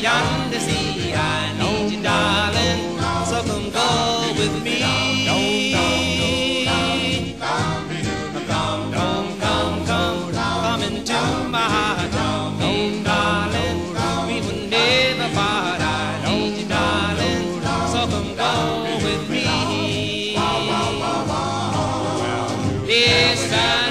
Beyond the sea.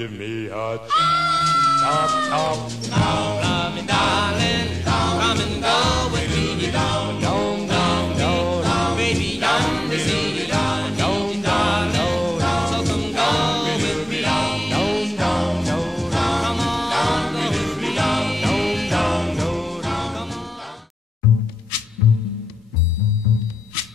give me a tap. Now, love me, darling.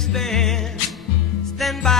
stand. Stand by.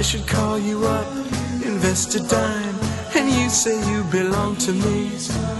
I should call you up, invest a dime, and you say you belong to me,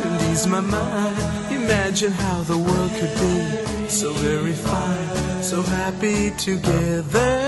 and ease my mind. Imagine how the world could be so very fine, so happy together.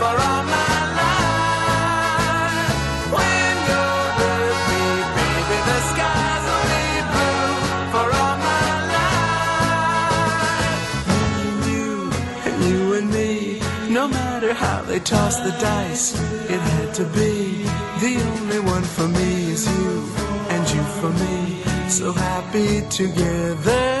They tossed the dice, it had to be. The only one for me is you, and you for me. So happy together.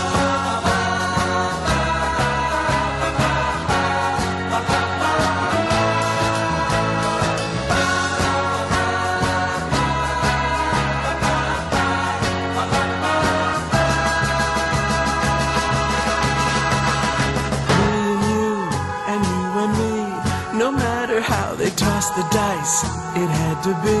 it had to be.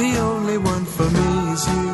The only one for me is you,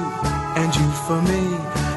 and you for me.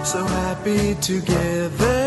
So happy together,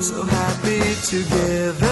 so happy together.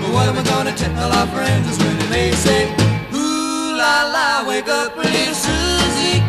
But what am I gonna tell our friends when they say, Ooh la la, wake up, pretty Susie,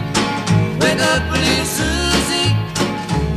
wake up, pretty Susie.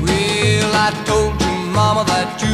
Well, I told you, Mama, that you.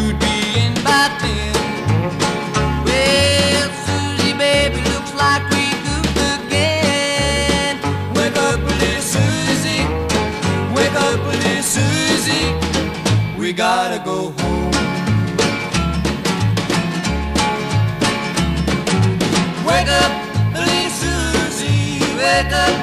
Wake up,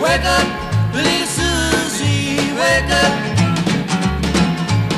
wake up, little Susie, wake up.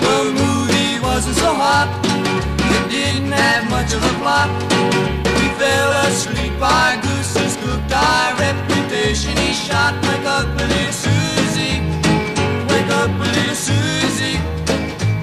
The movie wasn't so hot, it didn't have much of a plot. We fell asleep, our goose gooses cooked, our reputation is shot. Wake up, little Susie, wake up, little Susie.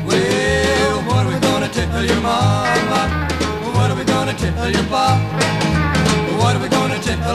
Well, what are we gonna tell your mama? What are we gonna tell your papa?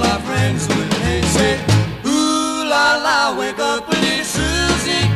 friends when they say, Ooh la la, wake up, little Susie,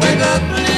wake up, little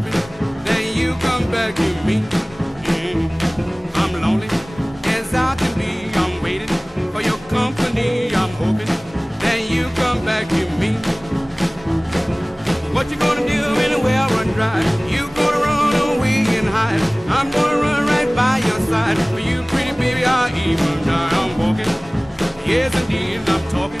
I'm talking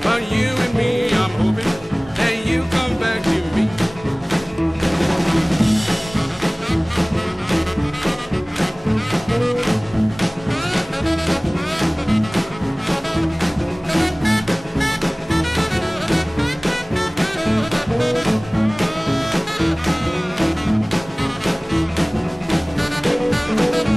about you and me.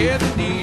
together